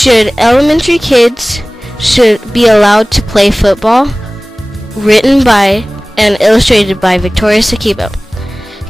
Should elementary kids should be allowed to play football? Written by and illustrated by Victoria Sakiba.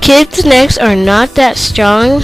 Kids' necks are not that strong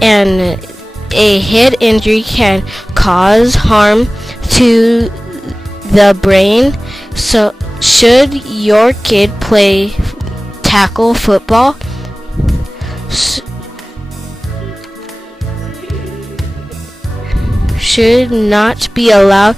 and a head injury can cause harm to the brain. So should your kid play tackle football? S- should not be allowed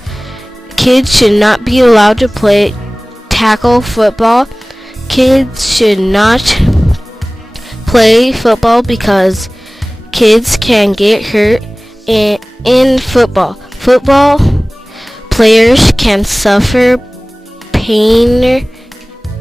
kids should not be allowed to play tackle football. Kids should not play football because kids can get hurt in, in football. Football players can suffer pain,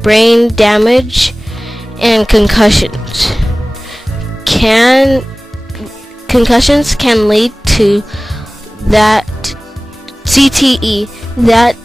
brain damage, and concussions. Can concussions can lead to that CTE that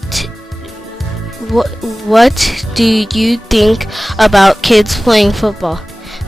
what, what do you think about kids playing football?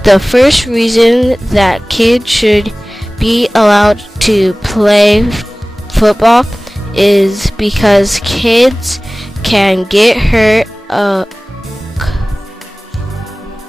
The first reason that kids should be allowed to play football is because kids can get hurt uh,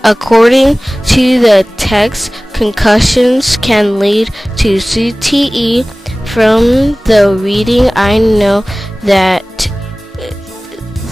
according to the text concussions can lead to CTE from the reading I know that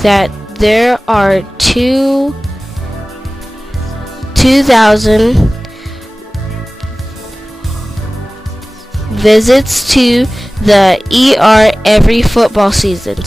that there are two 2000 visits to the ER every football season.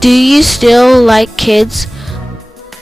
Do you still like kids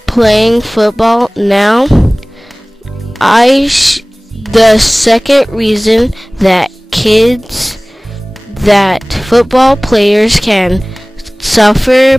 playing football now? I the second reason that kids that football players can suffer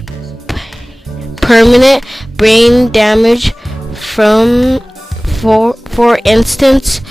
permanent brain damage from for for instance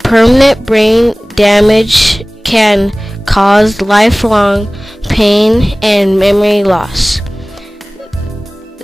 permanent brain damage can cause lifelong pain and memory loss.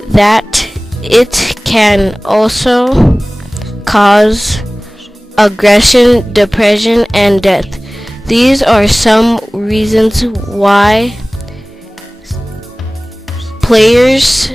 That it can also cause aggression depression and death these are some reasons why players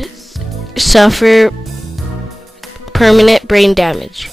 suffer permanent brain damage.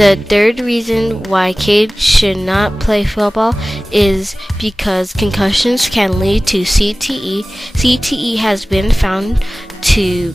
The third reason why kids should not play football is because concussions can lead to CTE. CTE has been found to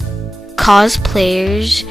cause players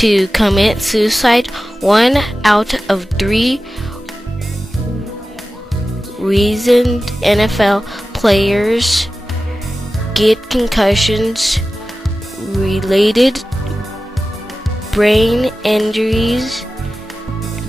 to commit suicide. One out of three reasoned NFL players get concussions related brain injuries,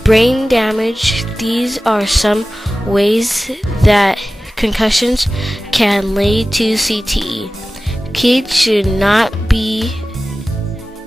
brain damage. These are some ways that concussions can lead to CTE. Kids should not be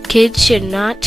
kids should not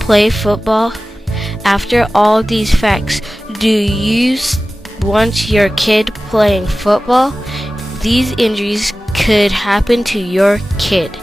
play football. After all these facts, do you want your kid playing football? These injuries could happen to your kid.